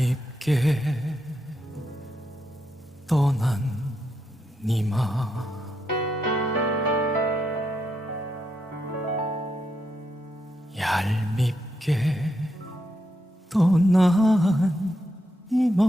얇게 떠난 니마 얄밉게 떠난 니마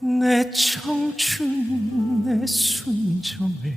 내 청춘 내 순정을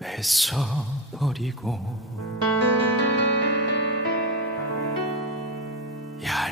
뺏어버리고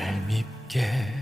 얄밉게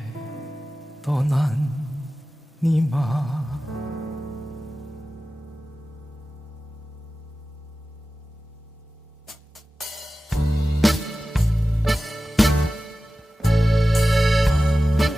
떠난 니마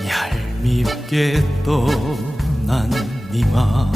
얄밉게 떠난 니마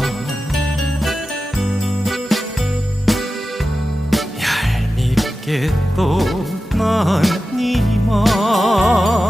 얄밉게 떠난 니마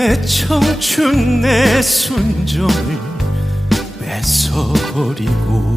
내 청춘 내 순정을 뺏어버리고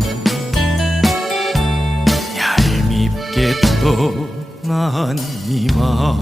얄밉게 떠난 니마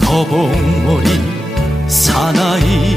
더봉머리 사나이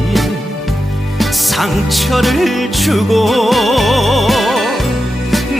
상처를 주고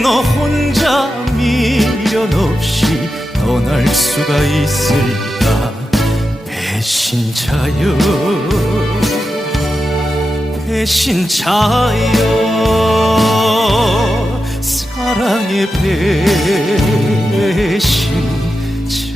너 혼자 미련 없이 떠날 수가 있을까? 배신자여 배신자여 사랑의 배신자여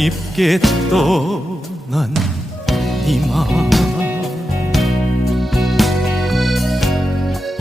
얄밉게 떠난 이마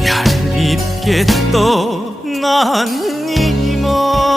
얄밉게 떠난 이마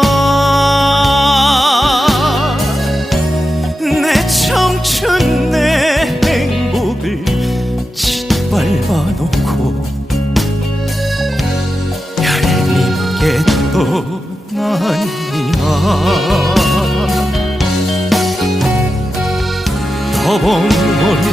더벅머리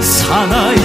사나이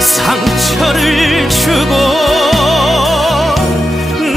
상처를 주고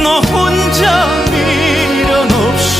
너 혼자 미련 없이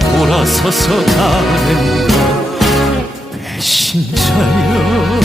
돌아서서 가는가 배신자여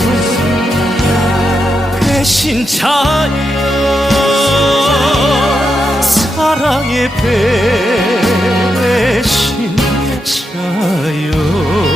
배신자여. 사랑의 배신자여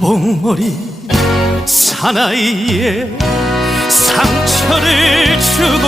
더벅머리 사나이에 상처를 주고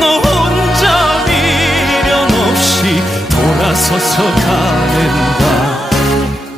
너 혼자 미련 없이 돌아서서 가는가?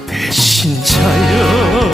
배신자여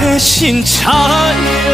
배신자여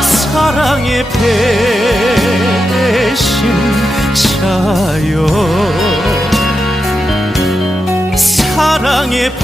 사랑의 배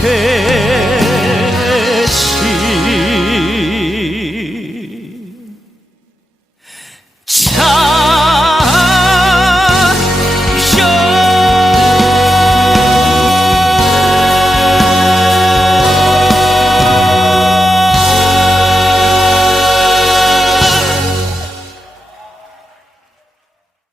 배